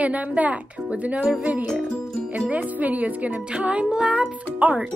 And I'm back with another video. And this video is gonna be time-lapse art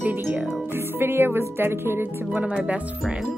video. This video was dedicated to one of my best friends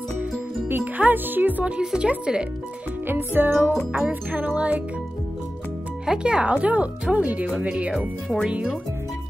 because she's the one who suggested it. And so I was kind of like, heck yeah, I'll do totally do a video for you.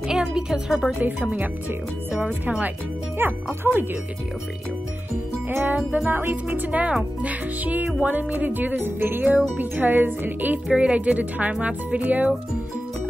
And because her birthday's coming up too. So I was kind of like, yeah, I'll totally do a video for you. And then that leads me to now. She wanted me to do this video because in 8th grade I did a time-lapse video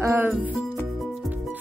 of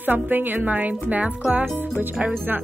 something in my math class, which I was not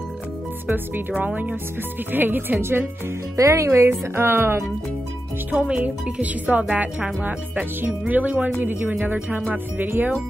supposed to be drawing, I was supposed to be paying attention. But anyways, um, she told me because she saw that time-lapse that she really wanted me to do another time-lapse video,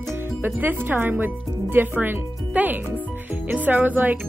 but this time with different things. And so I was like,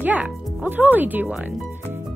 yeah, I'll totally do one.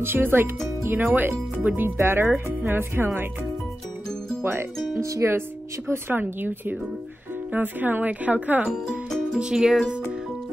And she was like, you know what would be better? And I was kind of like, what? And she goes, she posted on YouTube. And I was kind of like, how come? And she goes,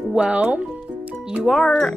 well, you are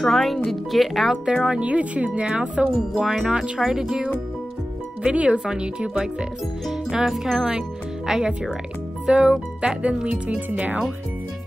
trying to get out there on YouTube now, so why not try to do videos on YouTube like this? And I was kind of like, I guess you're right. So that then leads me to now.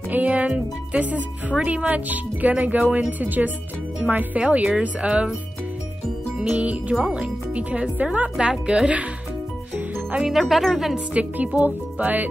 And this is pretty much gonna go into just my failures of me drawing because they're not that good. I mean, they're better than stick people, but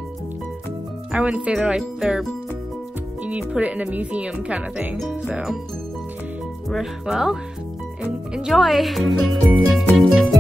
I wouldn't say they're like, they're, you need to put it in a museum kind of thing. So, well, enjoy.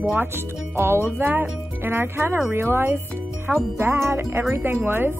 watched all of that and I kind of realized how bad everything was.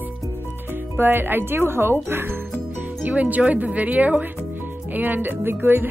But I do hope you enjoyed the video and the good,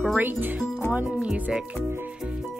great on music.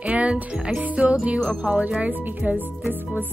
And I still do apologize because this was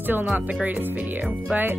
still not the greatest video. But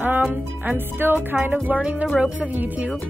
um, I'm still kind of learning the ropes of YouTube.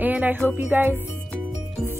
And I hope you guys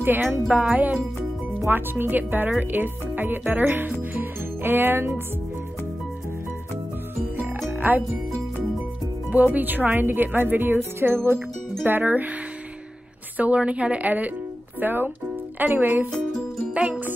stand by and watch me get better if I get better. and I will be trying to get my videos to look better. Still learning how to edit. So, anyways, thanks.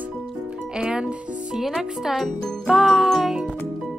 And see you next time. Bye!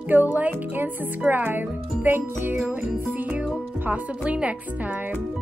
Go like and subscribe. Thank you, and see you possibly next time.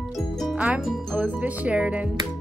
I'm Elizabeth Sheridan.